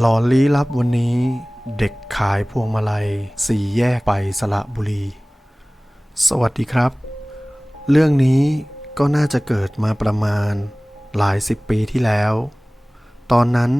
หลอนลี้ลับวันนี้ เด็กขายพวงมาลัยสี่แยกไปสระบุรี สวัสดีครับ เรื่องนี้ก็น่าจะเกิดมาประมาณหลายสิบปีที่แล้ว ตอนนั้น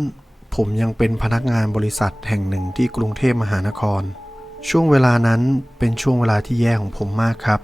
ผมยังเป็นพนักงานบริษัทแห่งหนึ่งที่กรุงเทพมหานคร ช่วงเวลานั้นเป็นช่วงเวลาที่แย่ของผมมากครับ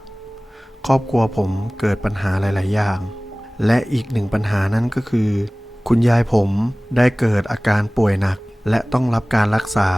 ครอบครัวผมเกิดปัญหาหลาย ๆ อย่าง และอีกหนึ่งปัญหานั้นก็คือ คุณยายผมได้เกิดอาการป่วยหนัก และต้องรับการรักษา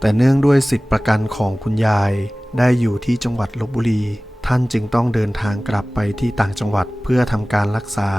แต่เนื่องด้วยสิทธิประกันของคุณยาย ได้อยู่ที่จังหวัดลบบุรี ท่านจึงต้องเดินทางกลับไปที่ต่างจังหวัดเพื่อทำการรักษา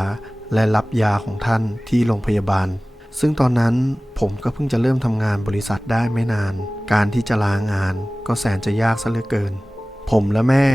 และรับยาของท่านที่โรงพยาบาล ซึ่งตอนนั้นผมก็เพิ่งจะเริ่มทำงานบริษัทได้ไม่นาน การที่จะลางานก็แสนจะยากซะเหลือเกิน ผมและแม่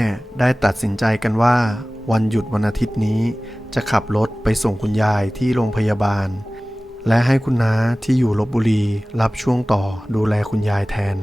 ได้ตัดสินใจกันว่า วันหยุดวันอาทิตย์นี้ จะขับรถไปส่งคุณยายที่โรงพยาบาล และให้คุณน้าที่อยู่ลบบุรีรับช่วงต่อดูแลคุณยายแทน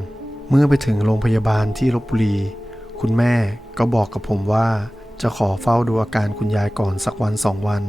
เมื่อไปถึงโรงพยาบาลที่ลบบุรี คุณแม่ก็บอกกับผมว่าจะขอเฝ้าดูอาการคุณยายก่อนสักวันสองวัน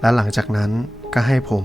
และหลังจากนั้นก็ให้ผม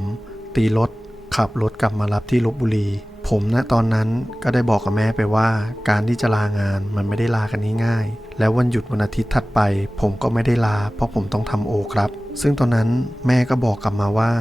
ตีรถขับรถกลับมารับที่ลบบุรี ผมณตอนนั้นก็ได้บอกกับแม่ไปว่า การที่จะลางานมันไม่ได้ลากันง่ายๆ แล้ววันหยุดวันอาทิตย์ถัดไป ผมก็ไม่ได้ลา เพราะผมต้องทำโอครับ ซึ่งตอนนั้นแม่ก็บอกกลับมาว่า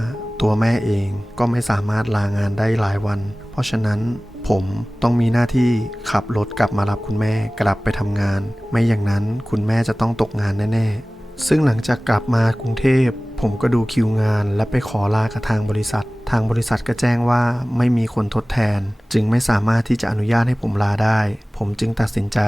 ตัวแม่เองก็ไม่สามารถลางานได้หลายวัน เพราะฉะนั้นผมต้องมีหน้าที่ขับรถกลับมารับคุณแม่กลับไปทำงาน ไม่อย่างนั้นคุณแม่จะต้องตกงานแน่ๆ ซึ่งหลังจากกลับมากรุงเทพ ผมก็ดูคิวงาน และไปขอลากับทางบริษัท ทางบริษัทก็แจ้งว่าไม่มีคนทดแทน จึงไม่สามารถที่จะอนุญาตให้ผมลาได้ ผมจึงตัดสินใจ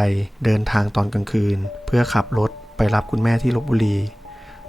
เดินทางตอนกลางคืน เพื่อขับรถไปรับคุณแม่ที่ลบบุรี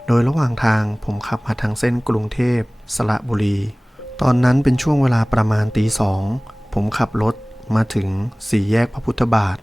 โดยระหว่างทางผมขับมาทางเส้นกรุงเทพ สระบุรี ตอนนั้นเป็นช่วงเวลาประมาณตีสอง ผมขับรถมาถึงสี่แยกพระพุทธบาท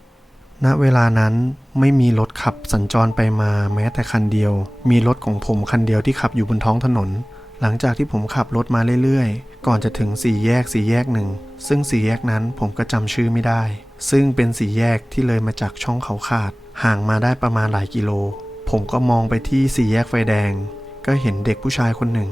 ณ เวลานั้นไม่มีรถขับสัญจรไปมาแม้แต่คันเดียว มีรถของผมคันเดียวที่ขับอยู่บนท้องถนน หลังจากที่ผมขับรถมาเรื่อยๆ ก่อนจะถึงสี่แยกสี่แยกหนึ่ง ซึ่งสี่แยกนั้นผมก็จำชื่อไม่ได้ ซึ่งเป็นสี่แยกที่เลยมาจากช่องเขาขาด ห่างมาได้ประมาณหลายกิโล ผมก็มองไปที่สี่แยกไฟแดง ก็เห็นเด็กผู้ชายคนหนึ่ง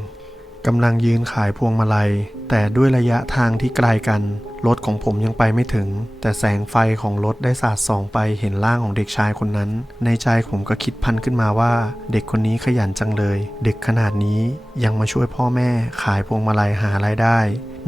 กำลังยืนขายพวงมาลัย แต่ด้วยระยะทางที่ไกลกัน รถของผมยังไปไม่ถึง แต่แสงไฟของรถได้สาดส่องไปเห็นร่างของเด็กชายคนนั้น ในใจผมก็คิดพันขึ้นมาว่า เด็กคนนี้ขยันจังเลย เด็กขนาดนี้ยังมาช่วยพ่อแม่ขายพวงมาลัยหารายได้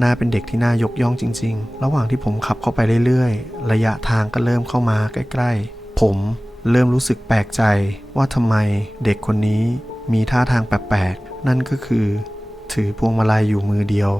น่าเป็นเด็กที่น่ายกย่องจริง ๆ ระหว่างที่ผมขับเข้าไปเรื่อยๆ ระยะทางก็เริ่มเข้ามาใกล้ ๆ ผม เริ่มรู้สึกแปลกใจว่าทำไมเด็กคนนี้มีท่าทางแปลกๆ นั่นก็คือ ถือพวงมาลัยอยู่มือเดียว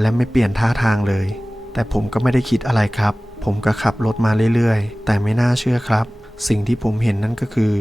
และไม่เปลี่ยนท่าทางเลย แต่ผมก็ไม่ได้คิดอะไรครับ ผมก็ขับรถมาเรื่อยๆ แต่ไม่น่าเชื่อครับ สิ่งที่ผมเห็นนั่นก็คือ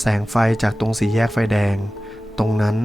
แสงไฟจากตรงสีแยกไฟแดง ตรงนั้น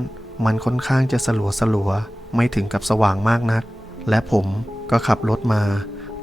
มันค่อนข้างจะสลัวสลัวไม่ถึงกับสว่างมากนัก และผมก็ขับรถมา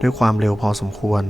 ด้วยความเร็วพอสมควร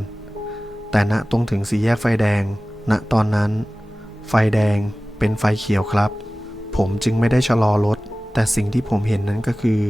แต่ณตรงถึงสีแยกไฟแดง ณตอนนั้น ไฟแดงเป็นไฟเขียวครับ ผมจึงไม่ได้ชะลอรถ แต่สิ่งที่ผมเห็นนั้นก็คือ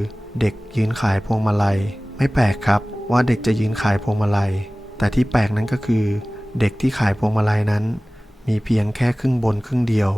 เด็กยืนขายพวงมาลัย ไม่แปลกครับว่าเด็กจะยืนขายพวงมาลัย แต่ที่แปลกนั้นก็คือ เด็กที่ขายพวงมาลัยนั้น มีเพียงแค่ครึ่งบนครึ่งเดียว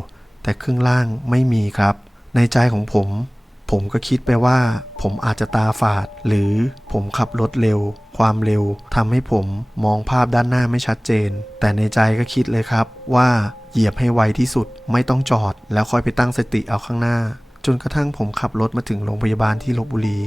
แต่ครึ่งล่างไม่มีครับ ในใจของผม ผมก็คิดไปว่า ผมอาจจะตาฝาด หรือผมขับรถเร็ว ความเร็วทำให้ผมมองภาพด้านหน้าไม่ชัดเจน แต่ในใจก็คิดเลยครับว่าเหยียบให้ไวที่สุดไม่ต้องจอด แล้วค่อยไปตั้งสติเอาข้างหน้า จนกระทั่งผมขับรถมาถึงโรงพยาบาลที่ลบบุรี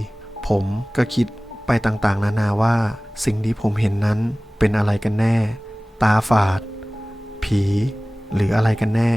ผมก็คิดไปต่างๆ นานาว่า สิ่งที่ผมเห็นนั้นเป็นอะไรกันแน่ ตาฝาด ผี หรืออะไรกันแน่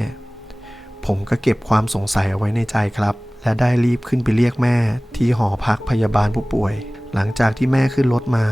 ผมก็เก็บความสงสัยเอาไว้ในใจครับ และได้รีบขึ้นไปเรียกแม่ที่หอพักพยาบาลผู้ป่วย หลังจากที่แม่ขึ้นรถมา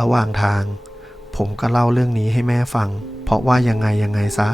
ระหว่างทาง ผมก็เล่าเรื่องนี้ให้แม่ฟัง เพราะว่ายังไงยังไงซะ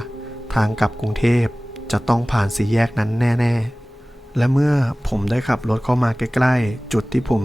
ทางกลับกรุงเทพจะต้องผ่านสี่แยกนั้นแน่ ๆ และเมื่อผมได้ขับรถเข้ามาใกล้ๆ จุดที่ผม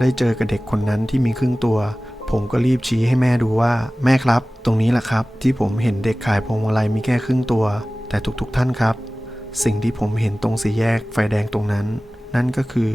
ได้เจอกับเด็กคนนั้นที่มีครึ่งตัว ผมก็รีบชี้ให้แม่ดูว่า แม่ครับ ตรงนี้แหละครับ ที่ผมเห็นเด็กขายพวงมาลัยมีแค่ครึ่งตัว แต่ทุกๆท่านครับ สิ่งที่ผมเห็นตรงสี่แยกไฟแดงตรงนั้น นั่นก็คือ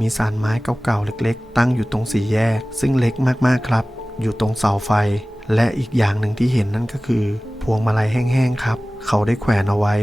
มีสารไม้เก่าๆเล็กๆ ตั้งอยู่ตรงสี่แยก ซึ่งเล็กมากๆครับ อยู่ตรงเสาไฟ และอีกอย่างหนึ่งที่เห็นนั่นก็คือ พวงมาลัยแห้งๆครับ เขาได้แขวนเอาไว้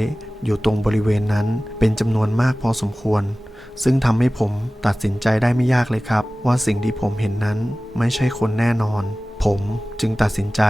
อยู่ตรงบริเวณนั้นเป็นจำนวนมากพอสมควร ซึ่งทำให้ผมตัดสินใจได้ไม่ยากเลยครับ ว่าสิ่งที่ผมเห็นนั้นไม่ใช่คนแน่นอน ผมจึงตัดสินใจ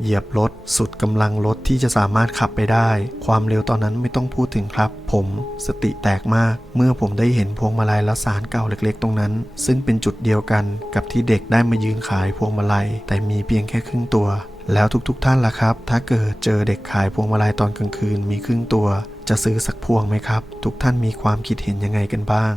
เหยียบรถ สุดกำลังรถที่จะสามารถขับไปได้ ความเร็วตอนนั้นไม่ต้องพูดถึงครับ ผมสติแตกมาก เมื่อผมได้เห็นพวงมาลัยและสารเก่าเล็กๆ ตรงนั้น ซึ่งเป็นจุดเดียวกันกับที่เด็กได้มายืนขายพวงมาลัย แต่มีเพียงแค่ครึ่งตัว แล้วทุกๆท่านล่ะครับ ถ้าเกิดเจอเด็กขายพวงมาลัยตอนกลางคืนมีครึ่งตัว จะซื้อสักพวงไหมครับ ทุกท่านมีความคิดเห็นยังไงกันบ้าง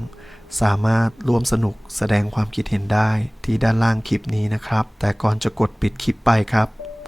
สามารถร่วมสนุกแสดงความคิดเห็นได้ที่ด้านล่างคลิปนี้นะครับ แต่ก่อนจะกดปิดคลิปไปครับ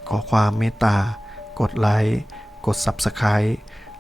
ขอความเมตตา กดไลค์ กด Subscribe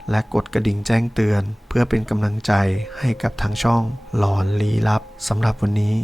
และกดกระดิ่งแจ้งเตือน เพื่อเป็นกำลังใจให้กับทางช่องหลอนลี้ลับสำหรับวันนี้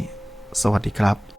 สวัสดีครับ